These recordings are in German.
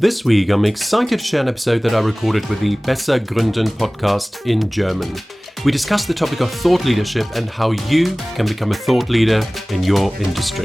This week, I'm excited to share an episode that I recorded with the Besser Gründen podcast in German. We discuss the topic of thought leadership and how you can become a thought leader in your industry.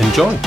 Enjoy!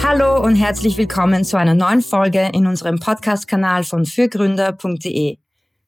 Hallo und herzlich willkommen zu einer neuen Folge in unserem Podcast-Kanal von fürgründer.de.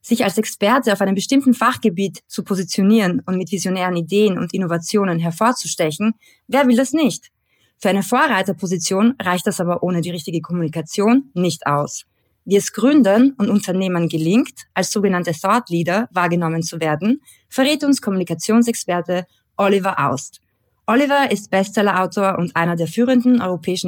Sich als Experte auf einem bestimmten Fachgebiet zu positionieren und mit visionären Ideen und Innovationen hervorzustechen, wer will das nicht? Für eine Vorreiterposition reicht das aber ohne die richtige Kommunikation nicht aus. Wie es Gründern und Unternehmern gelingt, als sogenannte Thought Leader wahrgenommen zu werden, verrät uns Kommunikationsexperte Oliver Aust. Oliver ist Bestsellerautor und einer der führenden europäischen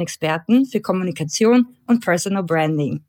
Experten für Kommunikation und Personal Branding.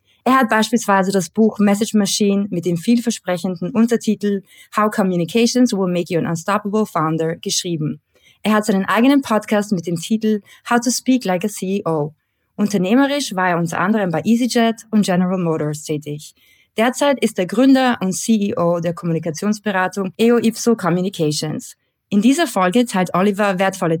Er hat beispielsweise das Buch Message Machine mit dem vielversprechenden Untertitel How Communications Will Make You an Unstoppable Founder geschrieben. Er hat seinen eigenen Podcast mit dem Titel How to Speak Like a CEO. Unternehmerisch war er unter anderem bei EasyJet und General Motors tätig. Derzeit ist er Gründer und CEO der Kommunikationsberatung EO Ipso Communications. In dieser Folge teilt Oliver wertvolle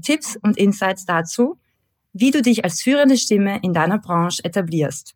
Tipps und Insights dazu, wie du dich als führende Stimme in deiner Branche etablierst.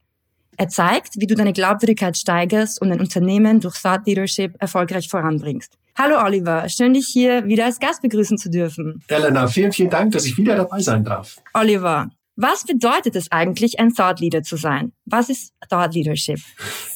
Er zeigt, wie du deine Glaubwürdigkeit steigerst und ein Unternehmen durch Thought Leadership erfolgreich voranbringst. Hallo Oliver, schön dich hier wieder als Gast begrüßen zu dürfen. Elena, vielen, vielen Dank, dass ich wieder dabei sein darf. Oliver, was bedeutet es eigentlich, ein Thought Leader zu sein? Was ist Thought Leadership?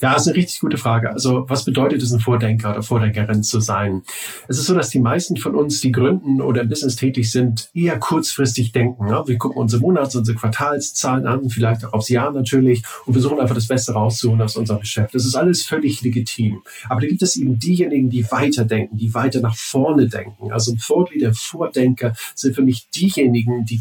Ja, das ist eine richtig gute Frage. Also, was bedeutet es, ein Vordenker oder Vordenkerin zu sein? Es ist so, dass die meisten von uns, die gründen oder im Business tätig sind, eher kurzfristig denken. Wir gucken unsere Monats-, unsere Quartalszahlen an, vielleicht auch aufs Jahr natürlich und versuchen einfach das Beste rauszuholen aus unserem Geschäft. Das ist alles völlig legitim. Aber da gibt es eben diejenigen, die weiterdenken, die weiter nach vorne denken. Also ein Thought Leader, Vordenker sind für mich diejenigen, die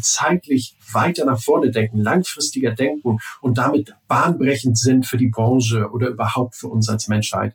zeitlich weiter nach vorne denken, langfristiger denken und damit bahnbrechend sind für die Branche oder überhaupt für uns als Menschheit.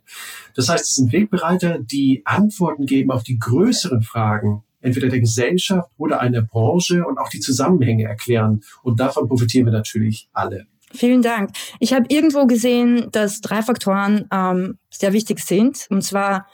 Das heißt, es sind Wegbereiter, die Antworten geben auf die größeren Fragen entweder der Gesellschaft oder einer Branche und auch die Zusammenhänge erklären. Und davon profitieren wir natürlich alle. Vielen Dank. Ich habe irgendwo gesehen, dass drei Faktoren ähm, sehr wichtig sind. Und zwar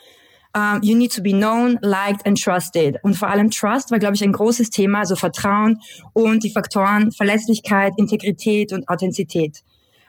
um, you need to be known, liked and trusted. Und vor allem Trust war, glaube ich, ein großes Thema, also Vertrauen und die Faktoren Verlässlichkeit, Integrität und Authentizität.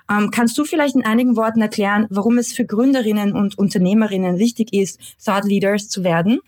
Um, kannst du vielleicht in einigen Worten erklären, warum es für Gründerinnen und Unternehmerinnen wichtig ist, Thought Leaders zu werden?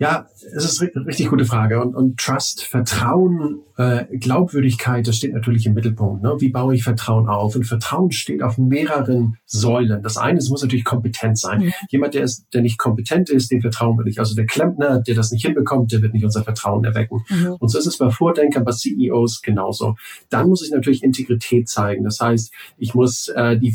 Ja, es ist eine richtig gute Frage. Und, und Trust, Vertrauen, äh, Glaubwürdigkeit, das steht natürlich im Mittelpunkt. Ne? Wie baue ich Vertrauen auf? Und Vertrauen steht auf mehreren Säulen. Das eine, es muss natürlich kompetent sein. Mhm. Jemand, der, ist, der nicht kompetent ist, dem vertrauen wir nicht. Also der Klempner, der das nicht hinbekommt, der wird nicht unser Vertrauen erwecken. Mhm. Und so ist es bei Vordenkern, bei CEOs genauso. Dann muss ich natürlich Integrität zeigen. Das heißt, ich muss äh, die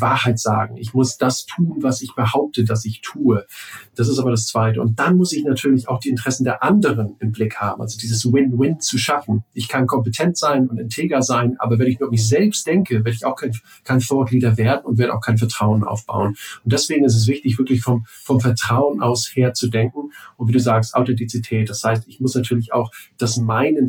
Wahrheit sagen. Ich muss das tun, was ich behaupte, dass ich tue. Das ist aber das Zweite. Und dann muss ich natürlich auch die Interessen der anderen im Blick haben. Also dieses Win-Win zu schaffen. Ich kann kompetent sein und integer sein, aber wenn ich nur mich selbst denke, werde ich auch kein, kein Thought Leader werden und werde auch kein Vertrauen aufbauen. Und deswegen ist es wichtig, wirklich vom, vom Vertrauen aus her zu denken. Und wie du sagst, Authentizität. Das heißt, ich muss natürlich auch das meinen,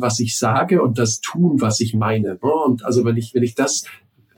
was ich sage und das tun, was ich meine. Und also wenn ich, wenn ich das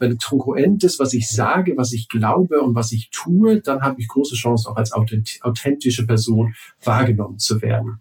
wenn es kongruent ist, was ich sage, was ich glaube und was ich tue, dann habe ich große Chance, auch als authentische Person wahrgenommen zu werden.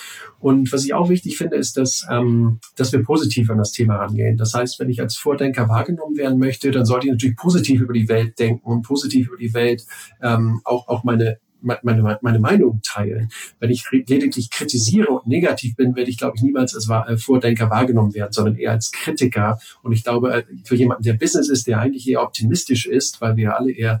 Und was ich auch wichtig finde, ist, dass, ähm, dass wir positiv an das Thema rangehen. Das heißt, wenn ich als Vordenker wahrgenommen werden möchte, dann sollte ich natürlich positiv über die Welt denken und positiv über die Welt ähm, auch, auch meine meine, meine Meinung teilen. Wenn ich lediglich kritisiere und negativ bin, werde ich, glaube ich, niemals als äh, Vordenker wahrgenommen werden, sondern eher als Kritiker. Und ich glaube, äh, für jemanden, der Business ist, der eigentlich eher optimistisch ist, weil wir alle eher,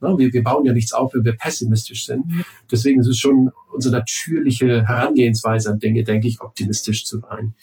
ne, wir, wir bauen ja nichts auf, wenn wir pessimistisch sind. Mhm. Deswegen ist es schon unsere natürliche Herangehensweise an Dinge, denke ich, optimistisch zu sein.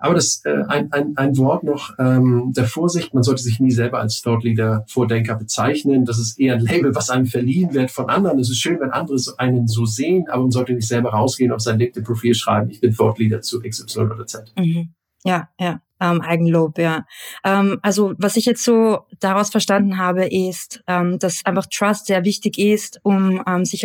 Aber das äh, ein, ein, ein Wort noch ähm, der Vorsicht, man sollte sich nie selber als Thought Leader, Vordenker bezeichnen. Das ist eher ein Label, was einem verliehen wird von anderen. Es ist schön, wenn andere einen so sehen, aber man sollte nicht selber rausgehen auf sein LinkedIn-Profil schreiben, ich bin Thought Leader zu XY oder Z. Mhm. Ja, ja ähm, Eigenlob, ja. Ähm, also was ich jetzt so daraus verstanden habe, ist, ähm, dass einfach Trust sehr wichtig ist, um ähm, sich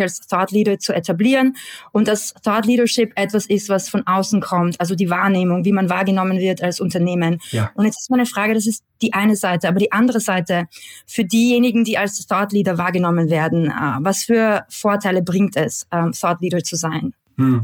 als Thought Leader zu etablieren und dass Thought Leadership etwas ist, was von außen kommt, also die Wahrnehmung, wie man wahrgenommen wird als Unternehmen. Ja. Und jetzt ist meine Frage, das ist die eine Seite, aber die andere Seite, für diejenigen, die als Thought Leader wahrgenommen werden, äh, was für Vorteile bringt es, ähm, Thought Leader zu sein? Hm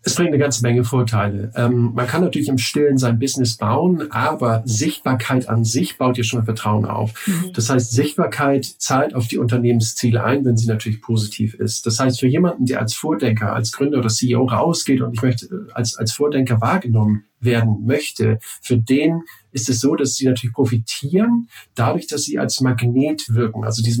Es bringt eine ganze Menge Vorteile. Ähm, man kann natürlich im Stillen sein Business bauen, aber Sichtbarkeit an sich baut ja schon mal Vertrauen auf. Mhm. Das heißt, Sichtbarkeit zahlt auf die Unternehmensziele ein, wenn sie natürlich positiv ist. Das heißt, für jemanden, der als Vordenker, als Gründer oder CEO rausgeht und ich möchte äh, als, als Vordenker wahrgenommen werden möchte, für den ist es so, dass sie natürlich profitieren, dadurch, dass sie als Magnet wirken. Also diese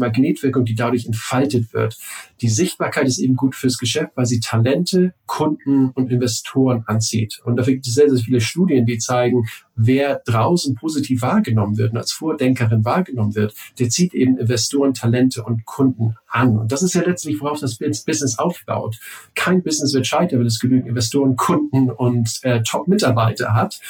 Magnetwirkung, die dadurch entfaltet wird. Die Sichtbarkeit ist eben gut fürs Geschäft, weil sie Talente, Kunden und Investoren anzieht. Und da gibt es sehr, sehr viele Studien, die zeigen, wer draußen positiv wahrgenommen wird und als Vordenkerin wahrgenommen wird, der zieht eben Investoren, Talente und Kunden an. Und das ist ja letztlich, worauf das Business aufbaut. Kein Business wird scheitern, wenn es genügend Investoren, Kunden und äh, Top-Mitarbeiter hat.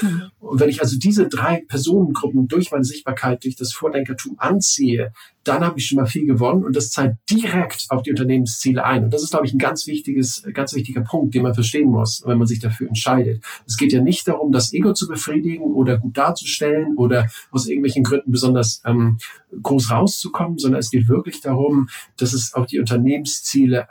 Mhm. Und wenn ich also diese drei Personengruppen durch meine Sichtbarkeit, durch das Vordenkertum anziehe, dann habe ich schon mal viel gewonnen und das zahlt direkt auf die Unternehmensziele ein. Und das ist, glaube ich, ein ganz wichtiges, ganz wichtiger Punkt, den man verstehen muss, wenn man sich dafür entscheidet. Es geht ja nicht darum, das Ego zu befriedigen oder gut darzustellen oder aus irgendwelchen Gründen besonders ähm, groß rauszukommen, sondern es geht wirklich darum, dass es auf die Unternehmensziele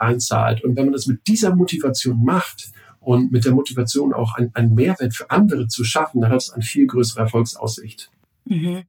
einzahlt. Und wenn man das mit dieser Motivation macht, und mit der Motivation auch einen Mehrwert für andere zu schaffen, dann hat es eine viel größere Erfolgsaussicht. Mhm.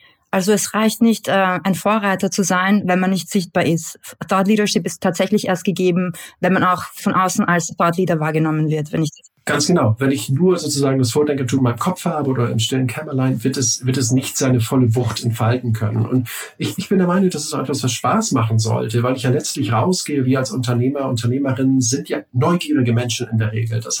Also es reicht nicht, äh, ein Vorreiter zu sein, wenn man nicht sichtbar ist. Thought Leadership ist tatsächlich erst gegeben, wenn man auch von außen als Thought Leader wahrgenommen wird. Wenn ich Ganz genau. Wenn ich nur sozusagen das Vordenkertum in meinem Kopf habe oder im stillen Kämmerlein, wird es, wird es nicht seine volle Wucht entfalten können. Und ich, ich bin der Meinung, dass es auch etwas, was Spaß machen sollte, weil ich ja letztlich rausgehe, wir als Unternehmer, Unternehmerinnen sind ja neugierige Menschen in der Regel. Das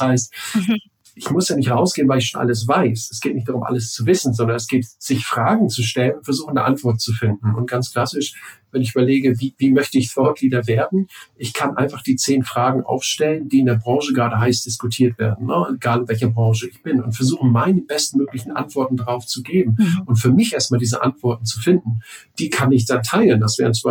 heißt, mhm ich muss ja nicht rausgehen, weil ich schon alles weiß. Es geht nicht darum, alles zu wissen, sondern es geht, sich Fragen zu stellen und versuchen, eine Antwort zu finden. Und ganz klassisch wenn ich überlege, wie, wie möchte ich Thought Leader werden, ich kann einfach die zehn Fragen aufstellen, die in der Branche gerade heiß diskutiert werden, ne? egal in welcher Branche ich bin, und versuchen, meine bestmöglichen Antworten darauf zu geben. Mhm. Und für mich erstmal diese Antworten zu finden, die kann ich dann teilen. Das wären zum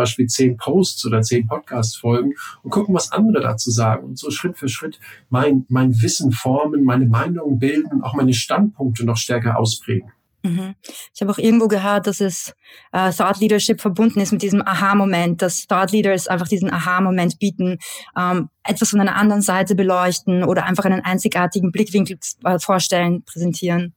Beispiel zehn Posts oder zehn Podcast-Folgen und gucken, was andere dazu sagen und so Schritt für Schritt mein, mein Wissen formen, meine Meinungen bilden, auch meine Standpunkte noch stärker ausprägen. Mhm. Ich habe auch irgendwo gehört, dass es äh, Thought Leadership verbunden ist mit diesem Aha-Moment, dass Thought Leaders einfach diesen Aha-Moment bieten, ähm, etwas von einer anderen Seite beleuchten oder einfach einen einzigartigen Blickwinkel äh, vorstellen, präsentieren.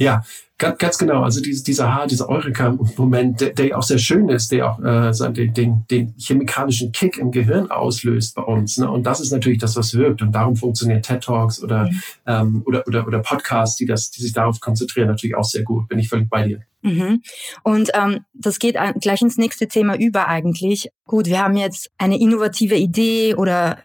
Ja, ganz, ganz genau. Also diese, dieser Aha, dieser Eureka-Moment, der, der auch sehr schön ist, der auch äh, den, den, den chemikalischen Kick im Gehirn auslöst bei uns. Ne? Und das ist natürlich das, was wirkt. Und darum funktionieren TED Talks oder, mhm. ähm, oder, oder, oder Podcasts, die, das, die sich darauf konzentrieren, natürlich auch sehr gut. Bin ich völlig bei dir. Mhm. Und ähm, das geht gleich ins nächste Thema über eigentlich. Gut, wir haben jetzt eine innovative Idee oder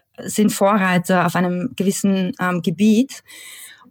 sind Vorreiter auf einem gewissen ähm, Gebiet.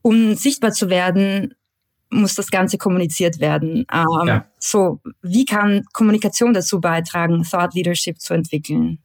Um sichtbar zu werden, muss das Ganze kommuniziert werden. Ähm, ja. So, wie kann Kommunikation dazu beitragen, Thought Leadership zu entwickeln?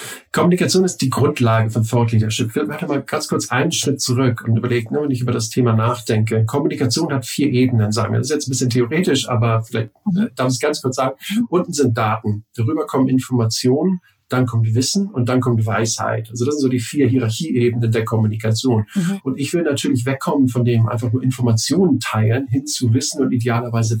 Kommunikation ist die Grundlage von Thought Leadership. Ich werde mal ganz kurz einen Schritt zurück und überlegen, ne, wenn ich über das Thema nachdenke. Kommunikation hat vier Ebenen, sagen wir. Das ist jetzt ein bisschen theoretisch, aber vielleicht äh, darf ich es ganz kurz sagen. Unten sind Daten. Darüber kommen Informationen dann kommt Wissen und dann kommt Weisheit. Also das sind so die vier Hierarchieebenen der Kommunikation. Mhm. Und ich will natürlich wegkommen von dem einfach nur Informationen teilen hin zu Wissen und idealerweise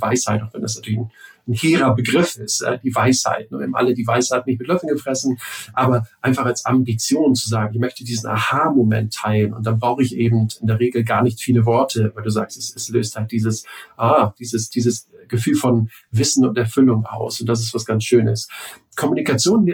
Weisheit, auch wenn das natürlich ein, ein hehrer Begriff ist, äh, die Weisheit. Wir haben alle die Weisheit nicht mit Löffeln gefressen, aber einfach als Ambition zu sagen, ich möchte diesen Aha-Moment teilen und dann brauche ich eben in der Regel gar nicht viele Worte, weil du sagst, es, es löst halt dieses, ah, dieses, dieses Gefühl von Wissen und Erfüllung aus. Und das ist was ganz Schönes. Kommunikation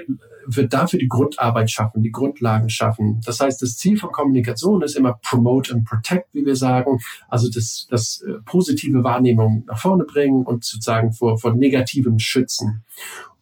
wird dafür die Grundarbeit schaffen, die Grundlagen schaffen. Das heißt, das Ziel von Kommunikation ist immer promote and protect, wie wir sagen. Also das, das äh, positive Wahrnehmung nach vorne bringen und sozusagen vor, vor negativem schützen.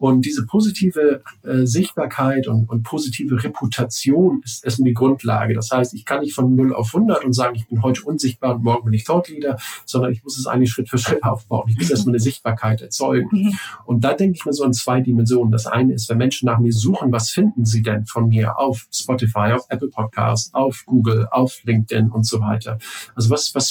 Und diese positive äh, Sichtbarkeit und, und positive Reputation ist erstmal die Grundlage. Das heißt, ich kann nicht von 0 auf 100 und sagen, ich bin heute unsichtbar und morgen bin ich Thought Leader, sondern ich muss es eigentlich Schritt für Schritt aufbauen. Ich muss erstmal eine Sichtbarkeit erzeugen. Mhm. Und da denke ich mir so in zwei Dimensionen. Das eine ist, wenn Menschen nach mir suchen, was finden sie denn von mir auf Spotify, auf Apple Podcast, auf Google, auf LinkedIn und so weiter. Also was, was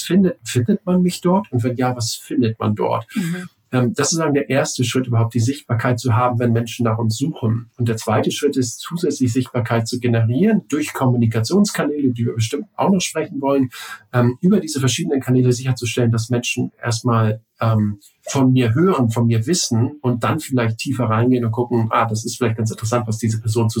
findet, findet man mich dort? Und wenn ja, was findet man dort? Mhm. Ähm, das ist dann der erste Schritt, überhaupt die Sichtbarkeit zu haben, wenn Menschen nach uns suchen. Und der zweite Schritt ist, zusätzlich Sichtbarkeit zu generieren durch Kommunikationskanäle, die wir bestimmt auch noch sprechen wollen, ähm, über diese verschiedenen Kanäle sicherzustellen, dass Menschen erstmal ähm, von mir hören, von mir wissen und dann vielleicht tiefer reingehen und gucken, ah, das ist vielleicht ganz interessant, was diese Person zu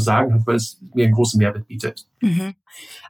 sagen hat, weil es mir einen großen Mehrwert bietet. Mhm.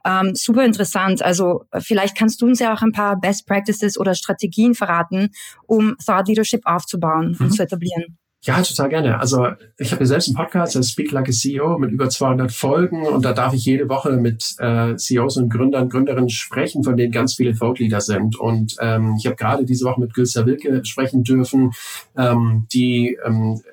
Ähm, super interessant. Also vielleicht kannst du uns ja auch ein paar Best Practices oder Strategien verraten, um Thought Leadership aufzubauen mhm. und zu etablieren. Ja, total gerne. Also ich habe ja selbst einen Podcast, der Speak Like a CEO, mit über 200 Folgen und da darf ich jede Woche mit äh, CEOs und Gründern, Gründerinnen sprechen, von denen ganz viele Thought Leader sind. Und ähm, ich habe gerade diese Woche mit Gülsa Wilke sprechen dürfen, ähm, die ähm,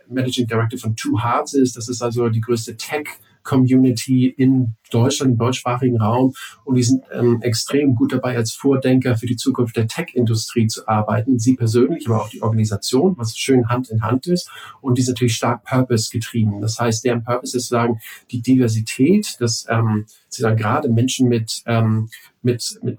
Managing Director von Two Hearts ist. Das ist also die größte Tech Community in Deutschland, im deutschsprachigen Raum. Und die sind ähm, extrem gut dabei, als Vordenker für die Zukunft der Tech-Industrie zu arbeiten. Sie persönlich, aber auch die Organisation, was schön Hand in Hand ist. Und die sind natürlich stark Purpose getrieben. Das heißt, deren Purpose ist sagen, die Diversität, dass ähm, sie dann gerade Menschen mit, ähm, mit, mit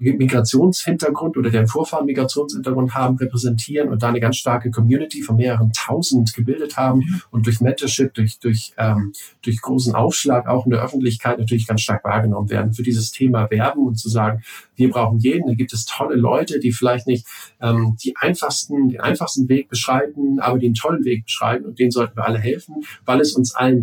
Migrationshintergrund oder deren Vorfahren Migrationshintergrund haben, repräsentieren und da eine ganz starke Community von mehreren tausend gebildet haben und durch Mentorship, durch, durch, ähm, durch großen Aufschlag auch in der Öffentlichkeit natürlich ganz stark wahrgenommen werden, für dieses Thema werben und zu sagen, wir brauchen jeden. Da gibt es tolle Leute, die vielleicht nicht ähm, die einfachsten, den einfachsten Weg beschreiten, aber den tollen Weg beschreiten und denen sollten wir alle helfen, weil es uns allen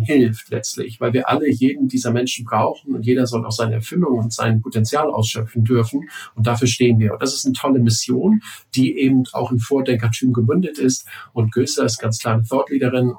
hilft letztlich, weil wir alle jeden dieser Menschen brauchen und jeder soll auch seine Erfüllung und sein Potenzial ausschöpfen dürfen und dafür stehen wir. Und das ist eine tolle Mission, die eben auch in Vordenkertum gebündet ist und Göster ist ganz klar eine Thought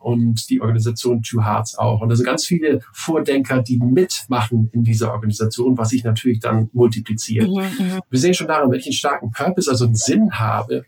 und die Organisation Two Hearts auch. Und also ganz viele Vordenker, die mitmachen in dieser Organisation, was sich natürlich dann multipliziert. Mhm, mhm. Wir sehen schon daran, wenn ich einen starken Purpose, also einen Sinn habe,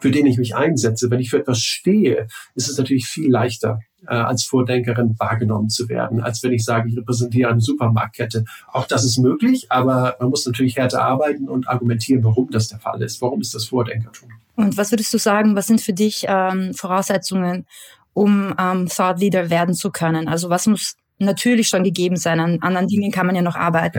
für den ich mich einsetze, wenn ich für etwas stehe, ist es natürlich viel leichter, äh, als Vordenkerin wahrgenommen zu werden, als wenn ich sage, ich repräsentiere eine Supermarktkette. Auch das ist möglich, aber man muss natürlich härter arbeiten und argumentieren, warum das der Fall ist. Warum ist das Vordenkertum? Und was würdest du sagen, was sind für dich ähm, Voraussetzungen, um ähm, Thought Leader werden zu können? Also was muss natürlich schon gegeben sein. An anderen Dingen kann man ja noch arbeiten,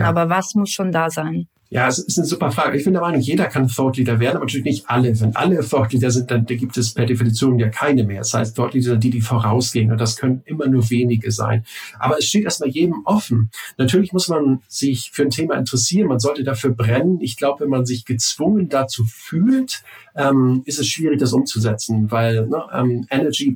ja. aber was muss schon da sein? Ja, es ist eine super Frage. Ich bin der Meinung, jeder kann Thought Leader werden, aber natürlich nicht alle. Wenn alle Thought Leader sind, dann gibt es per Definition ja keine mehr. Das heißt, Thought Leader sind die, die vorausgehen und das können immer nur wenige sein. Aber es steht erstmal jedem offen. Natürlich muss man sich für ein Thema interessieren, man sollte dafür brennen. Ich glaube, wenn man sich gezwungen dazu fühlt, ähm, ist es schwierig, das umzusetzen, weil ne, ähm, Energy,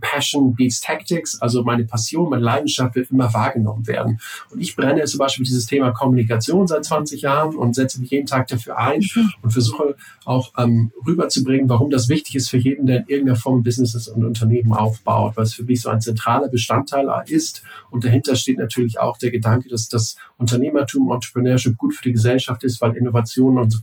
Passion beats Tactics, also meine Passion, meine Leidenschaft wird immer wahrgenommen werden. Und ich brenne zum Beispiel dieses Thema Kommunikation seit 20 Jahren und setze mich jeden Tag dafür ein mhm. und versuche auch ähm, rüberzubringen, warum das wichtig ist für jeden, der in irgendeiner Form Businesses und Unternehmen aufbaut, weil es für mich so ein zentraler Bestandteil ist. Und dahinter steht natürlich auch der Gedanke, dass das Unternehmertum, Entrepreneurship gut für die Gesellschaft ist, weil Innovationen unsere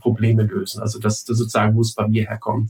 Probleme lösen. Also das, das sozusagen muss bei mir herkommen.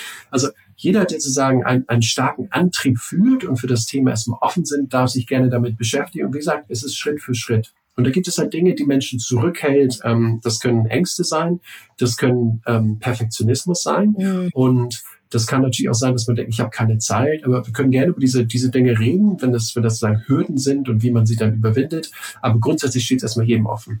Also jeder, der sozusagen einen, einen starken Antrieb fühlt und für das Thema erstmal offen sind, darf sich gerne damit beschäftigen. Und wie gesagt, es ist Schritt für Schritt. Und da gibt es halt Dinge, die Menschen zurückhält. Ähm, das können Ängste sein, das können ähm, Perfektionismus sein. Mhm. Und das kann natürlich auch sein, dass man denkt, ich habe keine Zeit, aber wir können gerne über diese, diese Dinge reden, wenn das, wenn das sozusagen Hürden sind und wie man sie dann überwindet. Aber grundsätzlich steht es erstmal jedem offen.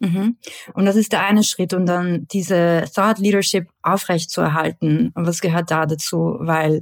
Mhm. Und das ist der eine Schritt und dann diese Thought Leadership aufrechtzuerhalten. Und was gehört da dazu? Weil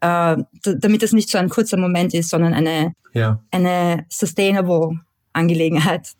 äh, damit es nicht so ein kurzer Moment ist, sondern eine, ja. eine sustainable Angelegenheit.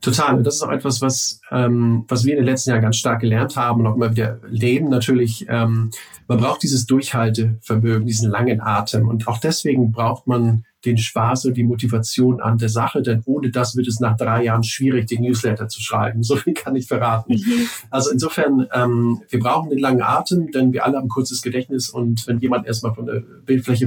Total. Und das ist auch etwas, was, ähm, was wir in den letzten Jahren ganz stark gelernt haben und auch immer wieder leben. Natürlich, ähm, man braucht dieses Durchhaltevermögen, diesen langen Atem. Und auch deswegen braucht man den Spaß und die Motivation an der Sache, denn ohne das wird es nach drei Jahren schwierig, den Newsletter zu schreiben. So viel kann ich verraten. Mhm. Also insofern, ähm, wir brauchen den langen Atem, denn wir alle haben kurzes Gedächtnis und wenn jemand erstmal von der Bildfläche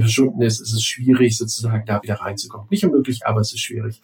verschwunden ist, ist es schwierig, sozusagen da wieder reinzukommen. Nicht unmöglich, aber es ist schwierig.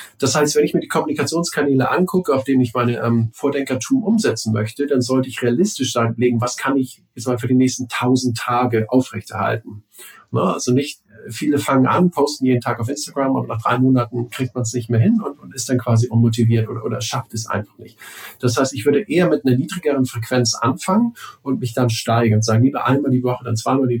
Das heißt, wenn ich mir die Kommunikationskanäle angucke, auf denen ich meine ähm, Vordenkertum umsetzen möchte, dann sollte ich realistisch sagen, was kann ich jetzt mal für die nächsten tausend Tage aufrechterhalten. Ne? Also nicht viele fangen an, posten jeden Tag auf Instagram und nach drei Monaten kriegt man es nicht mehr hin und, und, ist dann quasi unmotiviert oder, oder schafft es einfach nicht. Das heißt, ich würde eher mit einer niedrigeren Frequenz anfangen und mich dann steigern. Sagen lieber einmal die Woche, dann zweimal die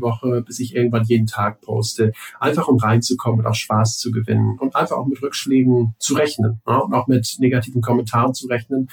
Woche, bis ich irgendwann jeden Tag poste. Einfach um reinzukommen und auch Spaß zu gewinnen und einfach auch mit Rückschlägen zu rechnen ja, und auch mit negativen Kommentaren zu rechnen.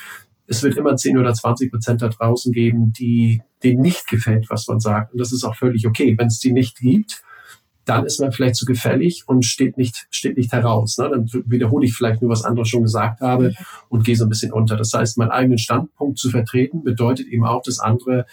Es wird immer 10 oder 20 Prozent da draußen geben, die denen nicht gefällt, was man sagt. Und das ist auch völlig okay. Wenn es die nicht gibt, dann ist man vielleicht zu gefällig und steht nicht, steht nicht heraus. Ne? Dann wiederhole ich vielleicht nur, was andere schon gesagt habe und gehe so ein bisschen unter. Das heißt, meinen eigenen Standpunkt zu vertreten, bedeutet eben auch, dass andere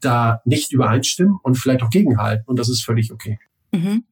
da nicht übereinstimmen und vielleicht auch gegenhalten. Und das ist völlig okay. Mhm.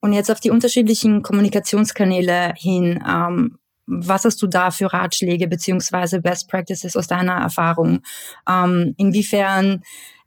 Und jetzt auf die unterschiedlichen Kommunikationskanäle hin. Ähm, was hast du da für Ratschläge beziehungsweise Best Practices aus deiner Erfahrung? Ähm, inwiefern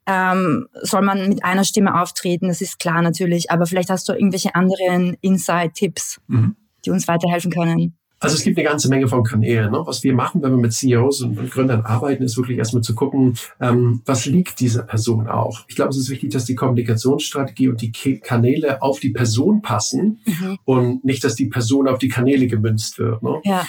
ähm, soll man mit einer Stimme auftreten? Das ist klar natürlich, aber vielleicht hast du irgendwelche anderen Inside-Tipps, mhm. die uns weiterhelfen können. Also es gibt eine ganze Menge von Kanälen. Ne? Was wir machen, wenn wir mit CEOs und, und Gründern arbeiten, ist wirklich erstmal zu gucken, ähm, was liegt dieser Person auch. Ich glaube, es ist wichtig, dass die Kommunikationsstrategie und die Kanäle auf die Person passen mhm. und nicht, dass die Person auf die Kanäle gemünzt wird. Ne? Ja.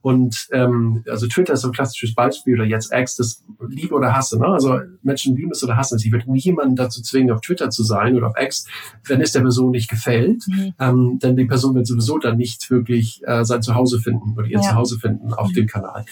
Und ähm, also Twitter ist so ein klassisches Beispiel oder jetzt X, das Liebe oder Hasse. Ne? Also Menschen lieben es oder hassen es. Ich würde niemanden dazu zwingen, auf Twitter zu sein oder auf X, wenn es der Person nicht gefällt. Mhm. Ähm, denn die Person wird sowieso dann nicht wirklich äh, sein Zuhause finden finden oder ihr ja. Zuhause finden auf dem Kanal.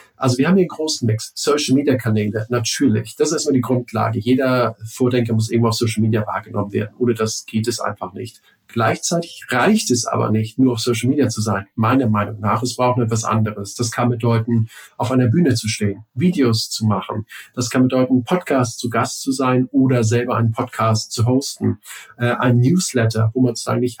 Also wir haben hier einen großen Mix. Social Media Kanäle, natürlich. Das ist erstmal die Grundlage. Jeder Vordenker muss irgendwo auf Social Media wahrgenommen werden. Ohne das geht es einfach nicht. Gleichzeitig reicht es aber nicht, nur auf Social Media zu sein. Meiner Meinung nach, es braucht etwas anderes. Das kann bedeuten, auf einer Bühne zu stehen, Videos zu machen. Das kann bedeuten, Podcast zu Gast zu sein oder selber einen Podcast zu hosten. Äh, ein Newsletter, wo man sozusagen nicht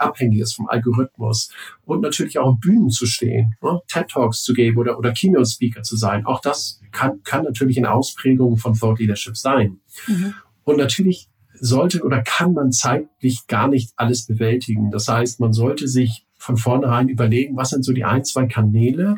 abhängig ist vom Algorithmus. Und natürlich auch auf Bühnen zu stehen, ne? TED Talks zu geben oder, oder Keynote Speaker zu sein. Auch das kann, kann natürlich eine Ausprägung von Thought Leadership sein. Mhm. Und natürlich sollte oder kann man zeitlich gar nicht alles bewältigen. Das heißt, man sollte sich von vornherein überlegen, was sind so die ein, zwei Kanäle,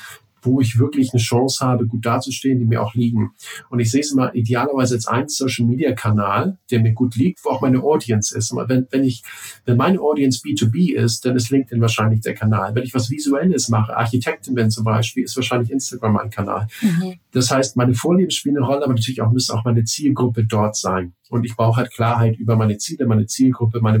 wo ich wirklich eine Chance habe, gut dazustehen, die mir auch liegen. Und ich sehe es immer idealerweise als ein Social Media Kanal, der mir gut liegt, wo auch meine Audience ist. wenn, wenn ich, wenn meine Audience B2B ist, dann ist LinkedIn wahrscheinlich der Kanal. Wenn ich was Visuelles mache, Architektin bin zum Beispiel, ist wahrscheinlich Instagram mein Kanal. Mhm. Das heißt, meine Vorlieben spielen eine Rolle, aber natürlich auch müsste auch meine Zielgruppe dort sein. Und ich brauche halt Klarheit über meine Ziele, meine Zielgruppe, meine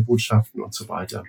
Botschaften und so weiter.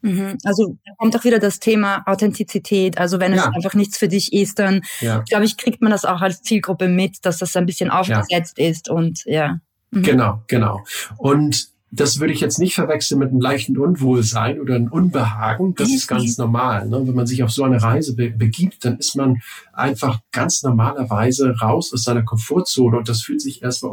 Mhm. Also da kommt auch wieder das Thema Authentizität. Also wenn es ja. einfach nichts für dich ist, dann ja. glaube ich, kriegt man das auch als Zielgruppe mit, dass das ein bisschen aufgesetzt ja. ist und ja. Mhm. Genau, genau. Und das würde ich jetzt nicht verwechseln mit einem leichten Unwohlsein oder einem Unbehagen. Das ist ganz normal. Ne? Wenn man sich auf so eine Reise be begibt, dann ist man einfach ganz normalerweise raus aus seiner Komfortzone und das fühlt sich erstmal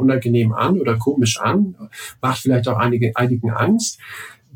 unangenehm an oder komisch an, macht vielleicht auch einige, einigen Angst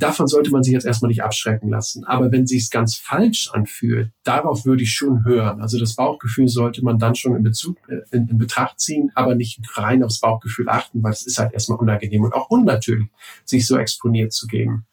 davon sollte man sich jetzt erstmal nicht abschrecken lassen. Aber wenn sich es ganz falsch anfühlt, darauf würde ich schon hören. Also das Bauchgefühl sollte man dann schon in, Bezug, äh, in, in Betracht ziehen, aber nicht rein aufs Bauchgefühl achten, weil es ist halt erstmal unangenehm und auch unnatürlich, sich so exponiert zu geben.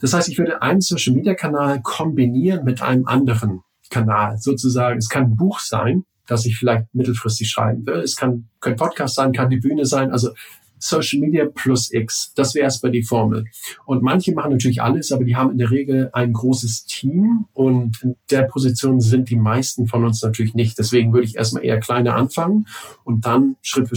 Das heißt, ich würde einen Social Media Kanal kombinieren mit einem anderen Kanal. Sozusagen, es kann ein Buch sein, das ich vielleicht mittelfristig schreiben will. Es kann, kann Podcast sein, kann die Bühne sein. Also Social Media plus X. Das wäre erstmal die Formel. Und manche machen natürlich alles, aber die haben in der Regel ein großes Team und in der Position sind die meisten von uns natürlich nicht. Deswegen würde ich erstmal eher kleiner anfangen und dann Schritt für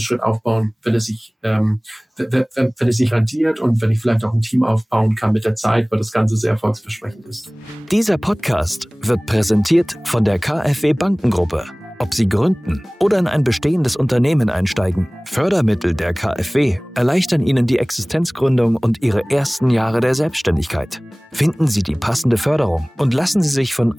Schritt aufbauen, wenn es sich, ähm, wenn, es sich rentiert und wenn ich vielleicht auch ein Team aufbauen kann mit der Zeit, weil das Ganze sehr erfolgsversprechend ist. Dieser Podcast wird präsentiert von der KfW Bankengruppe. Ob Sie gründen oder in ein bestehendes Unternehmen einsteigen, Fördermittel der KfW erleichtern Ihnen die Existenzgründung und Ihre ersten Jahre der Selbstständigkeit. Finden Sie die passende Förderung und lassen Sie sich von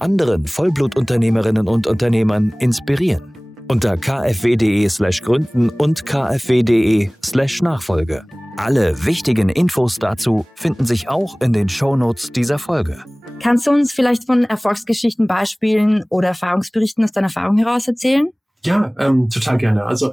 anderen Vollblutunternehmerinnen und Unternehmern inspirieren. Unter kfw.de/slash gründen und kfw.de/slash Nachfolge. Alle wichtigen Infos dazu finden sich auch in den Shownotes dieser Folge. Kannst du uns vielleicht von Erfolgsgeschichten, Beispielen oder Erfahrungsberichten aus deiner Erfahrung heraus erzählen? Ja, ähm, total gerne. Also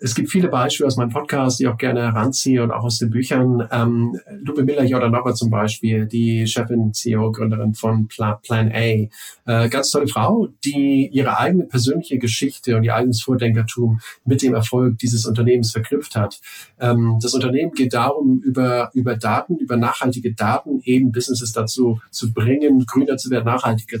es gibt viele Beispiele aus meinem Podcast, die ich auch gerne heranziehe und auch aus den Büchern. Ähm, Lupe Miller-Jordanova zum Beispiel, die Chefin, CEO, Gründerin von Plan, A. Äh, ganz tolle Frau, die ihre eigene persönliche Geschichte und ihr eigenes Vordenkertum mit dem Erfolg dieses Unternehmens verknüpft hat. Ähm, das Unternehmen geht darum, über, über Daten, über nachhaltige Daten eben Businesses dazu zu bringen, grüner zu werden, nachhaltiger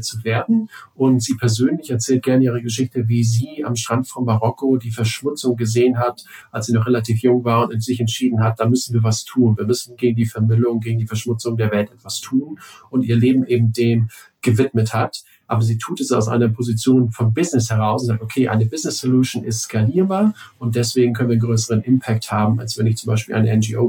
zu werden. Und sie persönlich erzählt gerne ihre Geschichte, wie sie am Strand von Marokko die Verschmutzung gesehen hat, als sie noch relativ jung war und sich entschieden hat, da müssen wir was tun. Wir müssen gegen die Vermüllung, gegen die Verschmutzung der Welt etwas tun und ihr Leben eben dem gewidmet hat. Aber sie tut es aus einer Position vom Business heraus und sagt, okay, eine Business Solution ist skalierbar und deswegen können wir einen größeren Impact haben, als wenn ich zum Beispiel eine NGO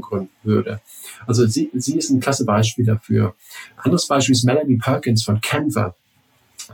gründen würde. Also sie, sie ist ein klasse Beispiel dafür. Anderes Beispiel ist Melanie Perkins von Canva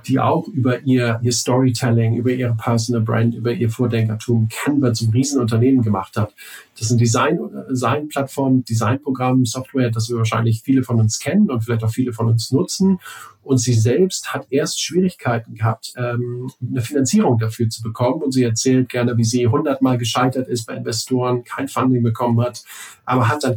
die auch über ihr, ihr Storytelling, über ihre Personal Brand, über ihr Vordenkertum Canva zum Riesenunternehmen gemacht hat. Das ein Design, Design-Plattform, Designprogramm, Software, das wir wahrscheinlich viele von uns kennen und vielleicht auch viele von uns nutzen. Und sie selbst hat erst Schwierigkeiten gehabt, ähm, eine Finanzierung dafür zu bekommen. Und sie erzählt gerne, wie sie hundertmal gescheitert ist bei Investoren, kein Funding bekommen hat, aber hat dann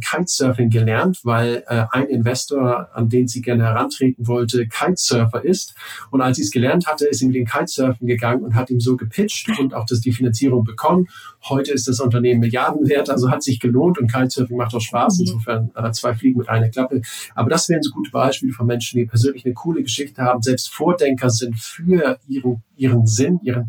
Kitesurfing gelernt, weil äh, ein Investor, an den sie gerne herantreten wollte, Kitesurfer ist. Und als sie es gelernt hatte, ist sie mit dem Kitesurfen gegangen und hat ihm so gepitcht und auch das, die Finanzierung bekommen. Heute ist das Unternehmen Milliarden wert, also hat sich gelohnt und Kitesurfing macht auch Spaß. Mhm. Insofern äh, zwei Fliegen mit einer Klappe. Aber das wären so gute Beispiele von Menschen, die persönlich eine coole Geschichte haben, selbst Vordenker sind für ihren, ihren Sinn, ihren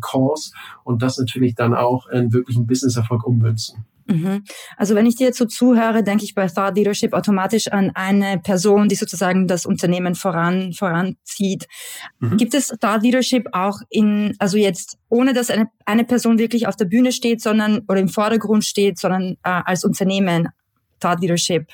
Kurs und das natürlich dann auch in wirklichen Businesserfolg ummünzen. Mhm. Also wenn ich dir jetzt so zuhöre, denke ich bei Thought Leadership automatisch an eine Person, die sozusagen das Unternehmen voran, voranzieht. Mhm. Gibt es Thought Leadership auch in, also jetzt ohne dass eine, eine Person wirklich auf der Bühne steht, sondern oder im Vordergrund steht, sondern äh, als Unternehmen Thought Leadership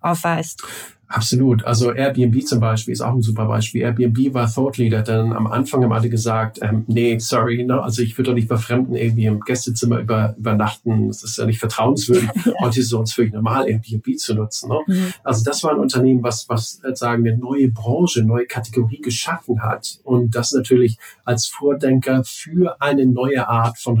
aufweist? Absolut. Also Airbnb zum Beispiel ist auch ein super Beispiel. Airbnb war Thought Leader, denn am Anfang haben alle gesagt, ähm, nee, sorry, no, also ich würde doch nicht bei Fremden irgendwie im Gästezimmer über, übernachten. Das ist ja nicht vertrauenswürdig. Heute ist es uns völlig normal, Airbnb zu nutzen. Ne? Mhm. Also das war ein Unternehmen, was, was äh, sagen wir, neue Branche, neue Kategorie geschaffen hat. Und das natürlich als Vordenker für eine neue Art von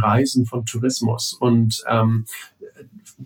Reisen, von Tourismus. Und ähm,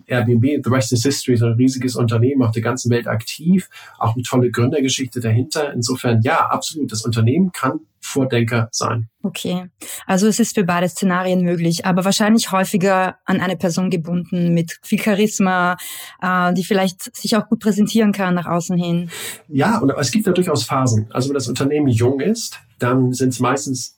Airbnb, The Rest is History, so ein riesiges Unternehmen auf der ganzen Welt aktiv, auch eine tolle Gründergeschichte dahinter. Insofern, ja, absolut, das Unternehmen kann Vordenker sein. Okay, also es ist für beide Szenarien möglich, aber wahrscheinlich häufiger an eine Person gebunden mit viel Charisma, äh, die vielleicht sich auch gut präsentieren kann nach außen hin. Ja, und es gibt da durchaus Phasen. Also wenn das Unternehmen jung ist, dann sind es meistens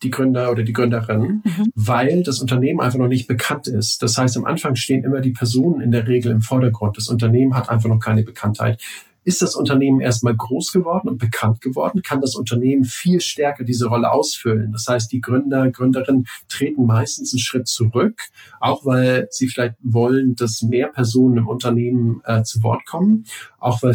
die Gründer oder die Gründerinnen, mhm. weil das Unternehmen einfach noch nicht bekannt ist. Das heißt, am Anfang stehen immer die Personen in der Regel im Vordergrund. Das Unternehmen hat einfach noch keine Bekanntheit. Ist das Unternehmen erstmal groß geworden und bekannt geworden, kann das Unternehmen viel stärker diese Rolle ausfüllen. Das heißt, die Gründer, Gründerinnen treten meistens einen Schritt zurück, auch weil sie vielleicht wollen, dass mehr Personen im Unternehmen äh, zu Wort kommen, auch weil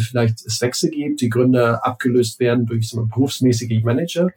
vielleicht es Wechsel gibt, die Gründer abgelöst werden durch so berufsmäßige Manager.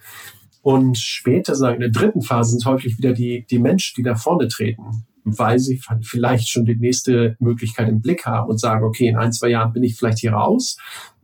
Und später, sagen in der dritten Phase, sind häufig wieder die, die Menschen, die da vorne treten weil sie vielleicht schon die nächste Möglichkeit im Blick haben und sagen, okay, in ein, zwei Jahren bin ich vielleicht hier raus.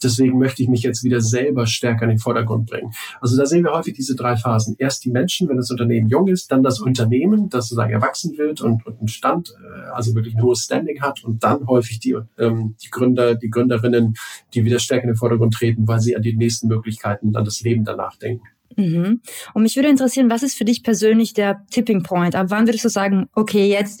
Deswegen möchte ich mich jetzt wieder selber stärker in den Vordergrund bringen. Also da sehen wir häufig diese drei Phasen. Erst die Menschen, wenn das Unternehmen jung ist, dann das Unternehmen, das sozusagen erwachsen wird und, und einen Stand, äh, also wirklich ein hohes Standing hat und dann häufig die, ähm, die Gründer, die Gründerinnen, die wieder stärker in den Vordergrund treten, weil sie an die nächsten Möglichkeiten, an das Leben danach denken. Mhm. Und mich würde interessieren, was ist für dich persönlich der Tipping Point? Ab wann würdest du sagen, okay, jetzt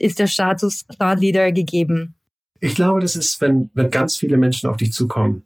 ist der Status Thought Leader gegeben? Ich glaube, das ist, wenn, wenn ganz viele Menschen auf dich zukommen.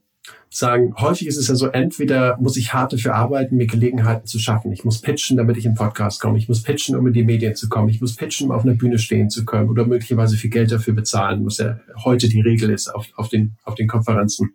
Sagen, häufig ist es ja so, entweder muss ich hart dafür arbeiten, mir Gelegenheiten zu schaffen. Ich muss pitchen, damit ich in Podcast komme. Ich muss pitchen, um in die Medien zu kommen. Ich muss pitchen, um auf einer Bühne stehen zu können oder möglicherweise viel Geld dafür bezahlen, was ja heute die Regel ist auf, auf, den, auf den Konferenzen.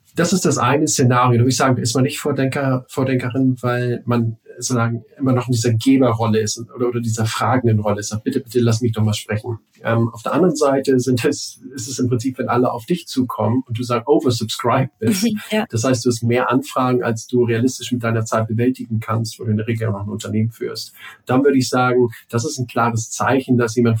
Das ist das eine Szenario. Da würde ich sagen, ist man nicht Vordenker, Vordenkerin, weil man sozusagen immer noch in dieser Geberrolle ist oder, oder dieser fragenden Rolle ist. Bitte, bitte lass mich doch mal sprechen. Ähm, auf der anderen Seite sind es, ist es im Prinzip, wenn alle auf dich zukommen und du sagst, oversubscribed bist. ja. Das heißt, du hast mehr Anfragen, als du realistisch mit deiner Zeit bewältigen kannst, wo du in der Regel noch ein Unternehmen führst. Dann würde ich sagen, das ist ein klares Zeichen, dass jemand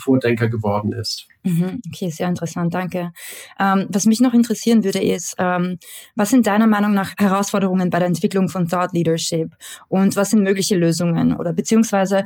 Vordenker geworden ist. Mhm. Okay, sehr interessant, danke. Ähm, was mich noch interessieren würde, ist, ähm, was sind deiner Meinung nach Herausforderungen bei der Entwicklung von Thought Leadership und was sind mögliche Lösungen oder beziehungsweise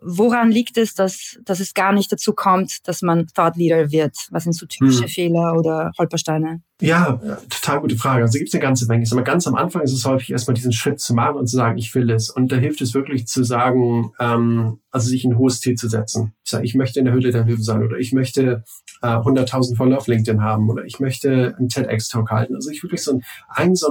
woran liegt es, dass, dass es gar nicht dazu kommt, dass man Thought Leader wird? Was sind so typische hm. Fehler oder Holpersteine? Ja, total gute Frage. Also gibt es eine ganze Menge. Aber ganz am Anfang ist es häufig erstmal diesen Schritt zu machen und zu sagen, ich will es. Und da hilft es wirklich zu sagen, ähm, also sich ein hohes Ziel zu setzen. Ich sage, ich möchte in der Hülle der Löwen sein oder ich möchte äh, 100.000 Follower auf LinkedIn haben oder ich möchte einen TEDx-Talk halten. Also ich wirklich so ein, ein, so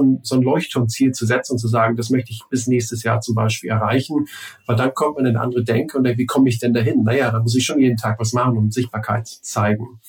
ein, so ein Leuchtturmziel zu setzen und zu sagen, das möchte ich bis nächstes Jahr zum Beispiel erreichen, weil dann kommt man in eine andere Denke und denkt, wie komme ich denn dahin? Naja, da muss ich schon jeden Tag was machen, um Sichtbarkeit zu zeigen.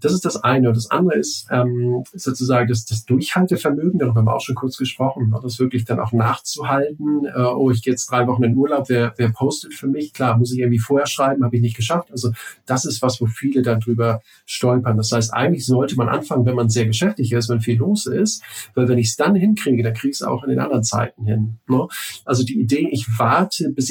Das ist das eine. Und das andere ist ähm, sozusagen das, das Durchhaltevermögen, darüber haben wir auch schon kurz gesprochen, ne? das wirklich dann auch nachzuhalten. Äh, oh, ich gehe jetzt drei Wochen in Urlaub, wer, wer postet für mich? Klar, muss ich irgendwie vorher schreiben, habe ich nicht geschafft. Also das ist was, wo viele dann drüber stolpern. Das heißt, eigentlich sollte man anfangen, wenn man sehr geschäftig ist, wenn viel los ist, weil wenn ich es dann hinkriege, dann kriege ich es auch in den anderen Zeiten hin. Ne? Also die Idee, ich warte, bis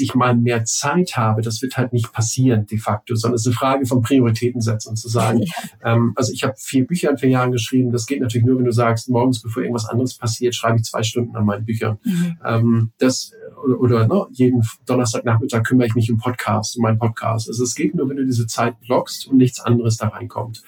ich mal mehr Zeit habe, das wird halt nicht passieren de facto, sondern es ist eine Frage von Prioritäten setzen und zu sagen, ja. ähm, also ich habe vier Bücher in vier Jahren geschrieben. Das geht natürlich nur, wenn du sagst, morgens, bevor irgendwas anderes passiert, schreibe ich zwei Stunden an meinen Büchern. Mhm. Ähm, das oder, oder ne, jeden Donnerstagnachmittag kümmere ich mich um Podcast, um meinen Podcast. Also es geht nur, wenn du diese Zeit blockst und nichts anderes da reinkommt.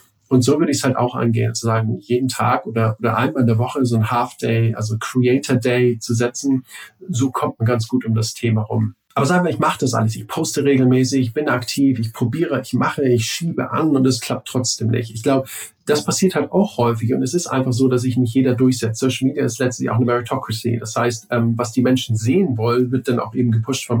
Und so würde ich es halt auch angehen, zu sagen, jeden Tag oder, oder einmal in der Woche so ein Half Day, also Creator Day zu setzen. So kommt man ganz gut um das Thema rum. Aber sagen wir, ich mache das alles. Ich poste regelmäßig, ich bin aktiv, ich probiere, ich mache, ich schiebe an und es klappt trotzdem nicht. Ich glaube, das passiert halt auch häufig und es ist einfach so, dass sich nicht jeder durchsetzt. Social Media ist letztlich auch eine Meritocracy. Das heißt, ähm, was die Menschen sehen wollen, wird dann auch eben gepusht vom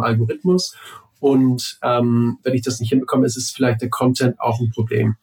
Algorithmus. Und ähm, wenn ich das nicht hinbekomme, ist es vielleicht der Content auch ein Problem.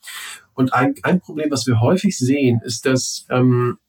Und ein, ein Problem, was wir häufig sehen, ist, dass ähm,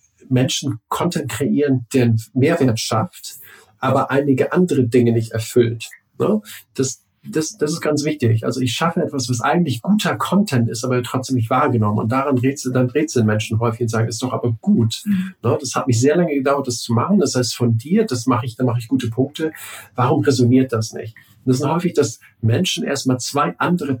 Menschen Content kreieren, der Mehrwert schafft, aber einige andere Dinge nicht erfüllt. Ne? Das, das, das ist ganz wichtig. Also ich schaffe etwas, was eigentlich guter Content ist, aber trotzdem nicht wahrgenommen. Und daran rätseln, dann rätseln Menschen häufig und sagen, ist doch aber gut. Mhm. Ne? Das hat mich sehr lange gedauert, das zu machen. Das heißt, von dir, das mache ich, da mache ich gute Punkte. Warum resoniert das nicht? Und das ist häufig, dass Menschen erstmal zwei andere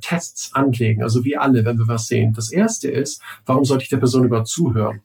Tests anlegen. Also wie alle, wenn wir was sehen. Das erste ist, warum sollte ich der Person überhaupt zuhören?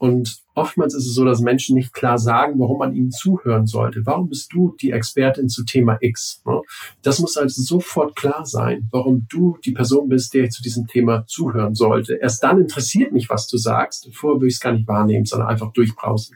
Und oftmals ist es so, dass Menschen nicht klar sagen, warum man ihnen zuhören sollte. Warum bist du die Expertin zu Thema X? Ne? Das muss also sofort klar sein, warum du die Person bist, der ich zu diesem Thema zuhören sollte. Erst dann interessiert mich, was du sagst. Vorher würde ich es gar nicht wahrnehmen, sondern einfach durchbrausen.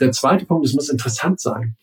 Der zweite Punkt, es muss interessant sein.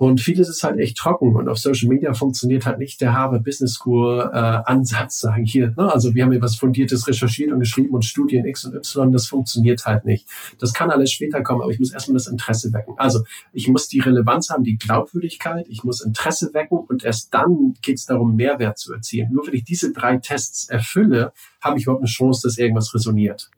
Und vieles ist halt echt trocken und auf Social Media funktioniert halt nicht der Harvard Business School äh, Ansatz, sagen hier. Ne? Also wir haben hier was Fundiertes recherchiert und geschrieben und Studien X und Y, das funktioniert halt nicht. Das kann alles später kommen, aber ich muss erstmal das Interesse wecken. Also ich muss die Relevanz haben, die Glaubwürdigkeit, ich muss Interesse wecken und erst dann geht es darum, Mehrwert zu erzielen. Nur wenn ich diese drei Tests erfülle, habe ich überhaupt eine Chance, dass irgendwas resoniert.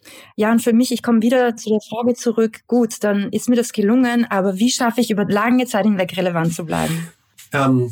Ja, und für mich, ich komme wieder zu der Frage zurück, gut, dann ist mir das gelungen, aber wie schaffe ich über lange Zeit hinweg relevant zu bleiben? Ähm,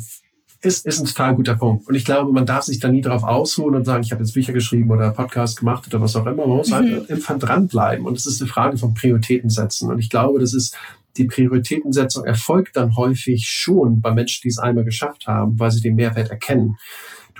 ist, ist ein total guter Punkt. Und ich glaube, man darf sich da nie darauf ausruhen und sagen, ich habe jetzt Bücher geschrieben oder Podcast gemacht oder was auch immer. Man muss halt mhm. halt einfach dranbleiben. Und es ist eine Frage von Prioritäten setzen. Und ich glaube, das ist die Prioritätensetzung erfolgt dann häufig schon bei Menschen, die es einmal geschafft haben, weil sie den Mehrwert erkennen.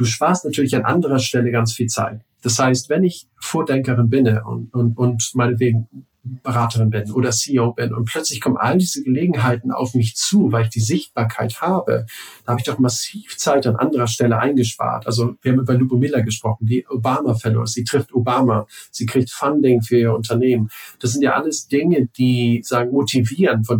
Du sparst natürlich an anderer Stelle ganz viel Zeit. Das heißt, wenn ich Vordenkerin bin und, und, und meinetwegen Beraterin bin oder CEO bin und plötzlich kommen all diese Gelegenheiten auf mich zu, weil ich die Sichtbarkeit habe, da habe ich doch massiv Zeit an anderer Stelle eingespart. Also wir haben über Lupo Miller gesprochen, die Obama Fellows, sie trifft Obama, sie kriegt Funding für ihr Unternehmen. Das sind ja alles Dinge, die sagen motivieren, von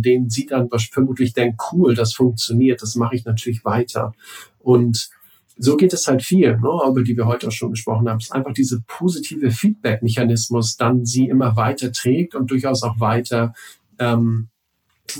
denen sie dann vermutlich denkt, cool, das funktioniert, das mache ich natürlich weiter. Und so geht es halt viel, ne, über die wir heute auch schon gesprochen haben. Ist einfach diese positive Feedback-Mechanismus dann sie immer weiter trägt und durchaus auch weiter ähm,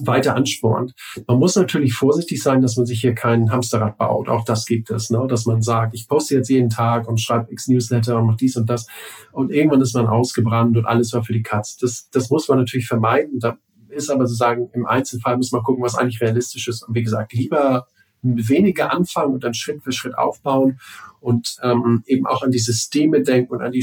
weiter anspornt. Man muss natürlich vorsichtig sein, dass man sich hier kein Hamsterrad baut. Auch das gibt es, ne? dass man sagt, ich poste jetzt jeden Tag und schreibe X Newsletter und mache dies und das. Und irgendwann ist man ausgebrannt und alles war für die Katz. Das, das muss man natürlich vermeiden. Da ist aber sozusagen im Einzelfall muss man gucken, was eigentlich realistisch ist. Und wie gesagt, lieber weniger anfangen und dann Schritt für Schritt aufbauen und ähm, eben auch an die Systeme denken und an die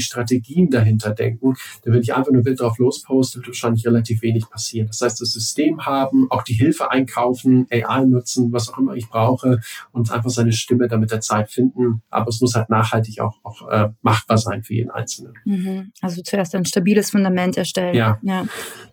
Strategien dahinter denken. Denn wenn ich einfach nur wild drauf losposte, wird wahrscheinlich relativ wenig passieren. Das heißt, das System haben, auch die Hilfe einkaufen, AI nutzen, was auch immer ich brauche und einfach seine Stimme damit der Zeit finden. Aber es muss halt nachhaltig auch, auch äh, machbar sein für jeden Einzelnen. Mhm. Also zuerst ein stabiles Fundament erstellen. Ja. ja.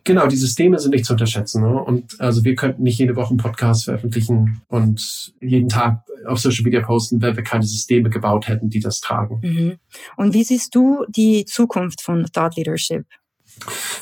Genau, die Systeme sind nicht zu unterschätzen. Ne? Und also wir könnten nicht jede Woche einen Podcast veröffentlichen und jeden Tag auf Social Media posten, wenn wir keine Systeme gebaut hätten, die das tragen. Mhm. Und wie siehst du die Zukunft von Thought Leadership?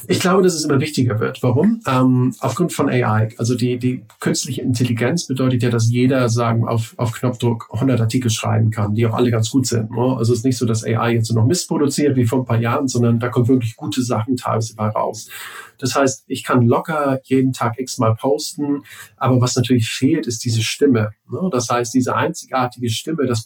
Ich glaube, dass es immer wichtiger wird. Warum? Ähm, aufgrund von AI. Also die, die künstliche Intelligenz bedeutet ja, dass jeder sagen auf, auf Knopfdruck 100 Artikel schreiben kann, die auch alle ganz gut sind. Ne? Also es ist nicht so, dass AI jetzt noch Mist produziert wie vor ein paar Jahren, sondern da kommen wirklich gute Sachen teilweise bei raus. Das heißt, ich kann locker jeden Tag x-mal posten, aber was natürlich fehlt, ist diese Stimme. Ne? Das heißt, diese einzigartige Stimme, das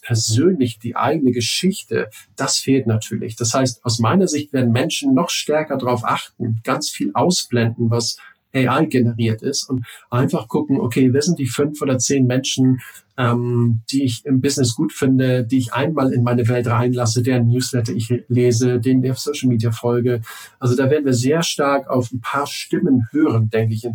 persönlich, die eigene Geschichte, das fehlt natürlich. Das heißt, aus meiner Sicht werden Menschen noch stärker darauf achten, ganz viel ausblenden, was AI generiert ist und einfach gucken, okay, wer sind die fünf oder zehn Menschen, ähm, die ich im Business gut finde, die ich einmal in meine Welt reinlasse, deren Newsletter ich lese, denen ich auf Social Media folge. Also da werden wir sehr stark auf ein paar Stimmen hören, denke ich, in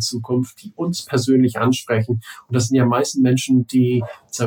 Zukunft, die uns persönlich ansprechen. Und das sind ja meisten Menschen, die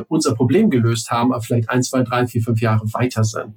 unser Problem gelöst haben, aber vielleicht ein, zwei, drei, vier, fünf Jahre weiter sind.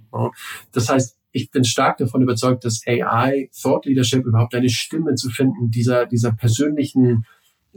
Das heißt, ich bin stark davon überzeugt, dass AI, Thought Leadership, überhaupt eine Stimme zu finden, dieser, dieser persönlichen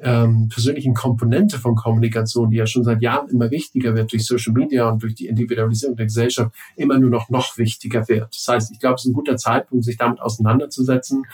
ähm, persönlichen Komponente von Kommunikation, die ja schon seit Jahren immer wichtiger wird durch Social Media und durch die Individualisierung der Gesellschaft, immer nur noch noch wichtiger wird. Das heißt, ich glaube, es ist ein guter Zeitpunkt, sich damit auseinanderzusetzen,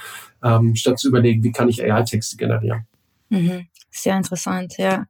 ähm, statt zu überlegen, wie kann ich AI-Texte generieren. Mhm. Sehr interessant, ja.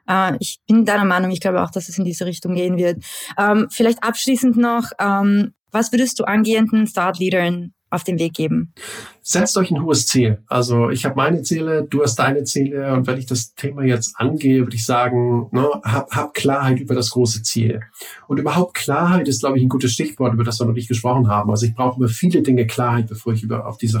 Äh, ich bin deiner Meinung, ich glaube auch, dass es in diese Richtung gehen wird. Ähm, vielleicht abschließend noch, ähm, was würdest du angehenden Thought-Leadern auf den Weg geben? Setzt euch ein hohes Ziel. Also ich habe meine Ziele, du hast deine Ziele und wenn ich das Thema jetzt angehe, würde ich sagen, ne, hab, hab Klarheit über das große Ziel. Und überhaupt Klarheit ist, glaube ich, ein gutes Stichwort, über das wir noch nicht gesprochen haben. Also ich brauche über viele Dinge Klarheit, bevor ich über, auf diese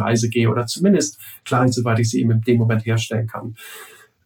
Reise gehe oder zumindest Klarheit, soweit ich sie eben in dem Moment herstellen kann.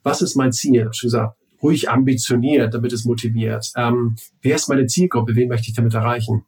Was ist mein Ziel? Ich gesagt, ruhig ambitioniert, damit es motiviert. Ähm, wer ist meine Zielgruppe? Wen möchte ich damit erreichen?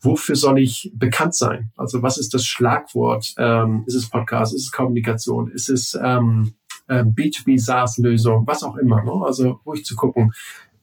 Wofür soll ich bekannt sein? Also was ist das Schlagwort? Ähm, ist es Podcast? Ist es Kommunikation? Ist es ähm, äh, B2B SaaS-Lösung? Was auch immer. Ne? Also ruhig zu gucken.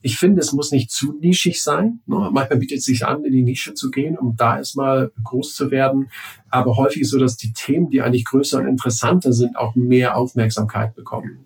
Ich finde, es muss nicht zu nischig sein. Ne? Manchmal bietet es sich an, in die Nische zu gehen, um da erstmal groß zu werden. Aber häufig so, dass die Themen, die eigentlich größer und interessanter sind, auch mehr Aufmerksamkeit bekommen.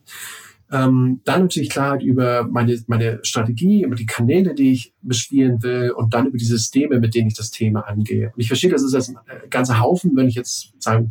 Ähm, dann natürlich Klarheit über meine, meine Strategie, über die Kanäle, die ich bespielen will und dann über die Systeme, mit denen ich das Thema angehe. Und ich verstehe, das ist jetzt ein äh, ganzer Haufen, wenn ich jetzt sagen,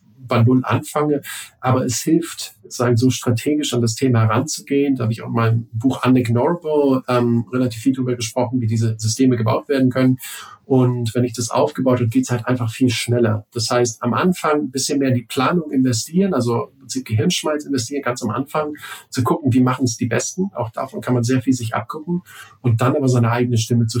bei Null anfange, aber es hilft, sagen, so strategisch an das Thema heranzugehen. Da habe ich auch in meinem Buch Unignorable ähm, relativ viel darüber gesprochen, wie diese Systeme gebaut werden können. Und wenn ich das aufgebaut habe, geht es halt einfach viel schneller. Das heißt, am Anfang ein bisschen mehr in die Planung investieren, also im Prinzip Gehirnschmalz investieren, ganz am Anfang, zu gucken, wie machen es die Besten. Auch davon kann man sehr viel sich abgucken und dann aber seine eigene Stimme zu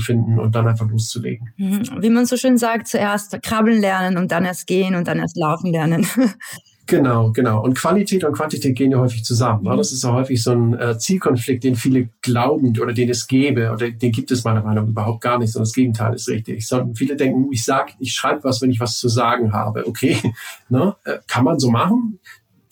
finden und dann einfach loszulegen. Mhm. Wie man so schön sagt, zuerst krabbeln lernen und dann erst gehen und dann erst laufen lernen. Genau, genau. Und Qualität und Quantität gehen ja häufig zusammen. Ne? Das ist ja häufig so ein äh, Zielkonflikt, den viele glauben oder den es gäbe oder den gibt es meiner Meinung nach überhaupt gar nicht, sondern das Gegenteil ist richtig. Sondern viele denken, ich sag, ich schreibe was, wenn ich was zu sagen habe. Okay, ne? Äh, kann man so machen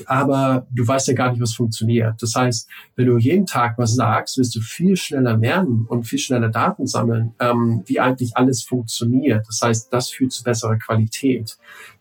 aber du weißt ja gar nicht, was funktioniert. Das heißt, wenn du jeden Tag was sagst, wirst du viel schneller lernen und viel schneller Daten sammeln, ähm, wie eigentlich alles funktioniert. Das heißt, das führt zu besserer Qualität.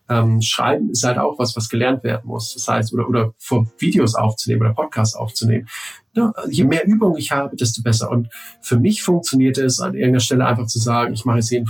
Ähm, Schreiben ist halt auch was, was gelernt werden muss. Das heißt, oder, oder vor Videos aufzunehmen oder Podcasts aufzunehmen. Ja, je mehr Übung ich habe, desto besser. Und für mich funktioniert es an irgendeiner Stelle einfach zu sagen, ich mache jetzt jeden,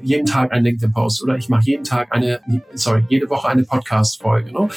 jeden Tag einen LinkedIn-Post oder ich mache jeden Tag eine, sorry, jede Woche eine Podcast-Folge. Ne?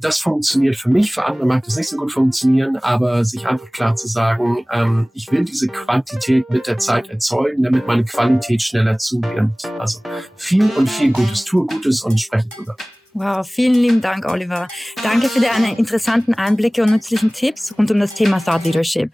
Das funktioniert für mich, für andere mag das nicht so gut funktionieren, aber sich einfach klar zu sagen, ähm, ich will diese Quantität mit der Zeit erzeugen, damit meine Qualität schneller zunimmt. Also viel und viel Gutes, tue Gutes und spreche drüber. Wow, vielen lieben Dank, Oliver. Danke für deine interessanten Einblicke und nützlichen Tipps rund um das Thema Thought Leadership.